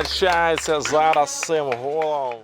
відзначається зараз цим голом.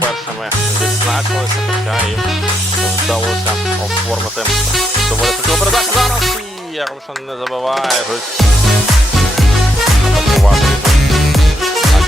Першими відзначилися, хоча їм вдалося оформити доволі таку передачу зараз. І Ярошин не забиває.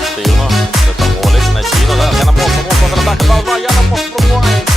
Активно. Це Олік, надійно. Я на мост, на мост, контратака, 2-2, я на мост пробуваю.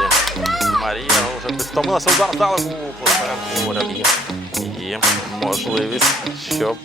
Діяти. Марія вже підстомилася удар вдалеку посередку ряді. І можливість, щоб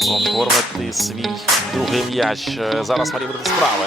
оформити свій другий м'яч. Е, Зараз Марія буде справи.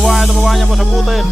Відбуває добування, може бути.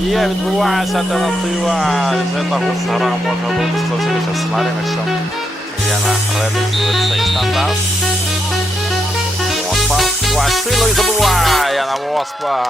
Є, відбувається альтернатива. Лізета Гусара може бути стосується іншим сценарієм, якщо Яна реалізує цей стандарт. Моспа. Кваль і забуває на Моспа.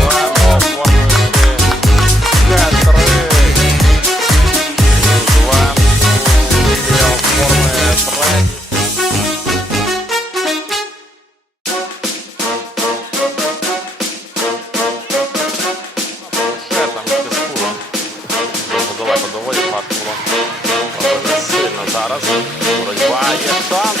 Боротьба є шанс.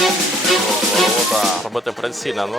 Ворота. Робити прицільно, ну.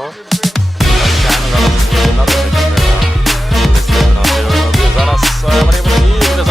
Зараз е, Марія Водоній буде.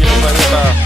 Єлизавета.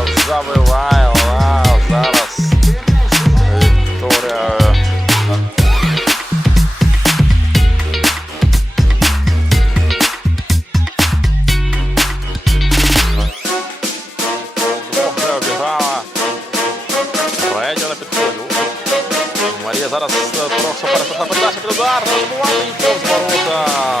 Марія зараз прошу трохи передача під удар. Розбиває і повз ворота.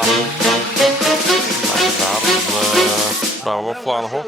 Так, з правого флангу.